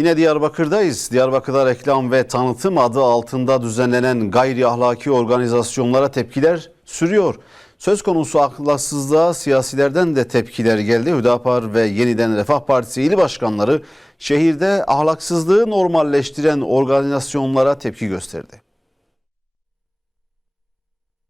Yine Diyarbakır'dayız. Diyarbakır'da reklam ve tanıtım adı altında düzenlenen gayri ahlaki organizasyonlara tepkiler sürüyor. Söz konusu ahlaksızlığa siyasilerden de tepkiler geldi. Hüdapar ve Yeniden Refah Partisi ili başkanları şehirde ahlaksızlığı normalleştiren organizasyonlara tepki gösterdi.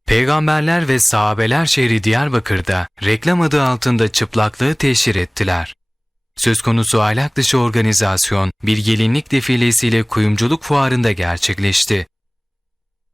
Peygamberler ve sahabeler şehri Diyarbakır'da reklam adı altında çıplaklığı teşhir ettiler. Söz konusu ahlak dışı organizasyon bir gelinlik defilesiyle kuyumculuk fuarında gerçekleşti.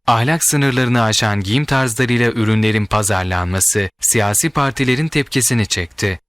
Ahlak sınırlarını aşan giyim tarzlarıyla ürünlerin pazarlanması siyasi partilerin tepkisini çekti.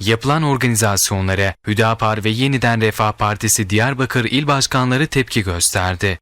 Yapılan organizasyonlara Hüdapar ve Yeniden Refah Partisi Diyarbakır İl Başkanları tepki gösterdi.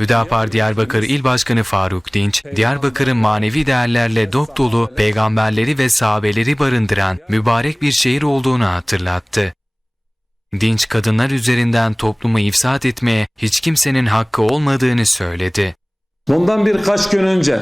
Hüdapar Diyarbakır İl Başkanı Faruk Dinç, Diyarbakır'ın manevi değerlerle dop dolu peygamberleri ve sahabeleri barındıran mübarek bir şehir olduğunu hatırlattı. Dinç kadınlar üzerinden toplumu ifsat etmeye hiç kimsenin hakkı olmadığını söyledi. Bundan birkaç gün önce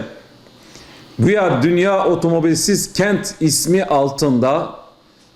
güya Dünya Otomobilsiz Kent ismi altında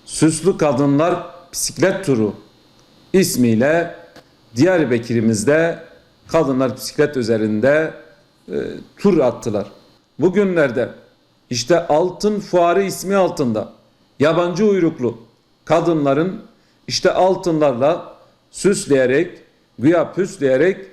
Süslü Kadınlar Bisiklet Turu ismiyle Diyarbakır'ımızda kadınlar bisiklet üzerinde e, tur attılar. Bugünlerde işte Altın Fuarı ismi altında yabancı uyruklu kadınların işte altınlarla süsleyerek güya püsleyerek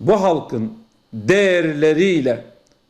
bu halkın değerleriyle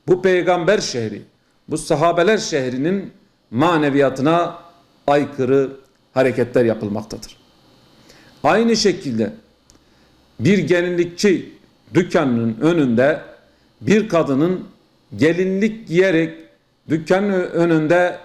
bu peygamber şehri, bu sahabeler şehrinin maneviyatına aykırı hareketler yapılmaktadır. Aynı şekilde bir gelinlikçi dükkanının önünde bir kadının gelinlik giyerek dükkanın önünde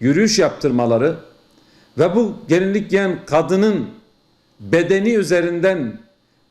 yürüyüş yaptırmaları ve bu gelinlik giyen kadının bedeni üzerinden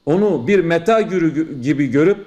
onu bir meta gürü gibi görüp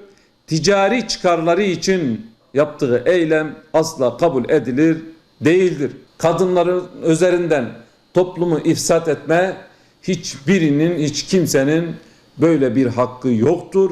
ticari çıkarları için yaptığı eylem asla kabul edilir değildir. Kadınların üzerinden toplumu ifsat etme hiçbirinin hiç kimsenin böyle bir hakkı yoktur.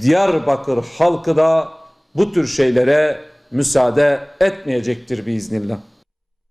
Diyarbakır halkı da bu tür şeylere müsaade etmeyecektir biiznillah.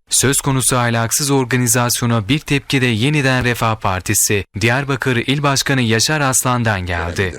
Söz konusu ahlaksız organizasyona bir tepki de Yeniden Refah Partisi Diyarbakır İl Başkanı Yaşar Aslan'dan geldi.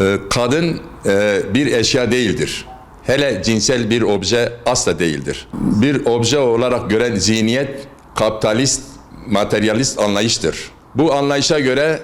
Ee, Kadın e, bir eşya değildir. Hele cinsel bir obje asla değildir. Bir obje olarak gören zihniyet kapitalist, materyalist anlayıştır. Bu anlayışa göre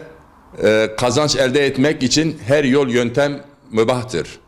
e, kazanç elde etmek için her yol yöntem mübahtır.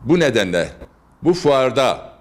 Bu nedenle bu fuarda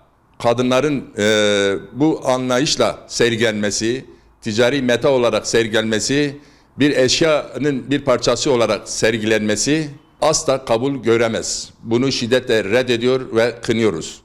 kadınların e, bu anlayışla sergilenmesi, ticari meta olarak sergilenmesi, bir eşyanın bir parçası olarak sergilenmesi asla kabul göremez. Bunu şiddetle reddediyor ve kınıyoruz.